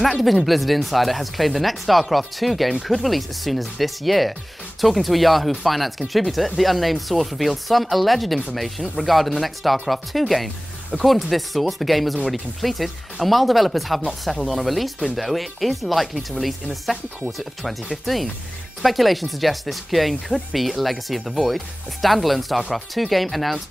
An Activision Blizzard insider has claimed the next StarCraft 2 game could release as soon as this year. Talking to a Yahoo Finance contributor, the unnamed source revealed some alleged information regarding the next StarCraft 2 game. According to this source, the game is already completed, and while developers have not settled on a release window, it is likely to release in the second quarter of 2015. Speculation suggests this game could be Legacy of the Void, a standalone StarCraft 2 game announced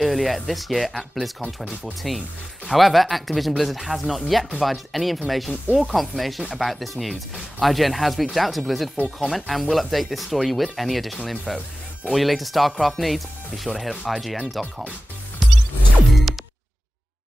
earlier this year at BlizzCon 2014. However, Activision Blizzard has not yet provided any information or confirmation about this news. IGN has reached out to Blizzard for comment and will update this story with any additional info. For all your latest StarCraft needs, be sure to hit up IGN.com.